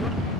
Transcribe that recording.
Mm-hmm.